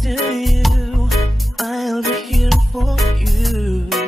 to you, I'll be here for you.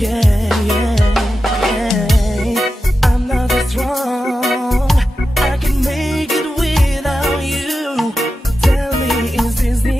yeah, yeah, yeah. I know. I can make it without you. Tell me, is this the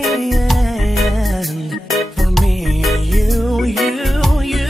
end for me you, you, you,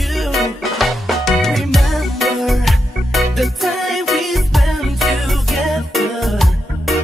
you? Remember the time we spent together.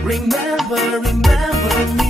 Remember, remember me.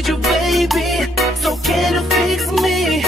need you, baby. So can you fix me?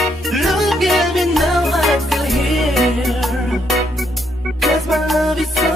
Look at me now, I'm still here. Cause my love is so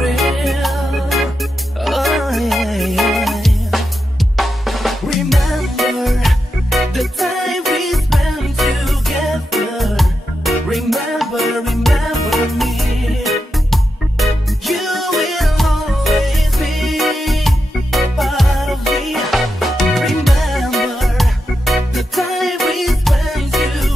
real. Oh, yeah, yeah. Remember the time.